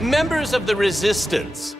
Members of the Resistance.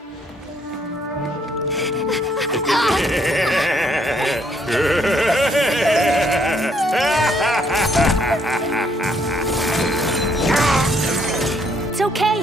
It's okay.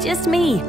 Just me.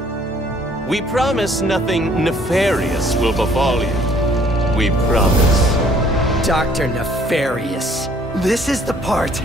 We promise nothing nefarious will befall you. We promise. Dr. Nefarious. This is the part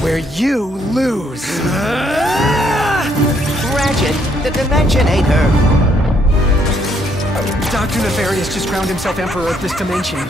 where you lose. Ratchet, the Dimensionator. Dr. Nefarious just crowned himself Emperor of this dimension.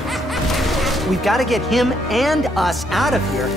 We've got to get him and us out of here.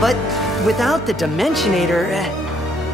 But without the Dimensionator... Eh,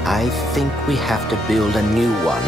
I think we have to build a new one.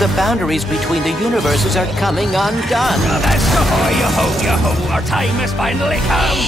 The boundaries between the universes are coming undone. That's ahoy, yo-ho, yo-ho. Our time has finally come.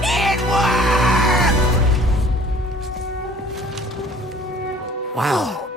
It worked! Wow.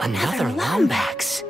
Another Lombax.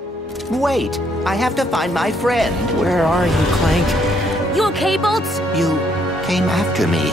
Wait, I have to find my friend. Where are you, Clank? You okay, Bolts? You came after me.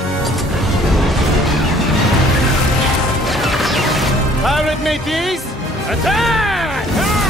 Pirate mateys, attack! Ah!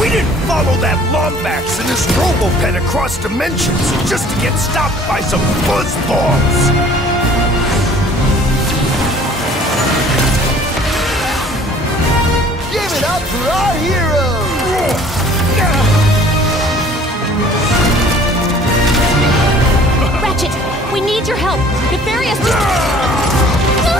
We didn't follow that Lombax and his Robopen across dimensions just to get stopped by some fuzzballs.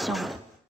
项目。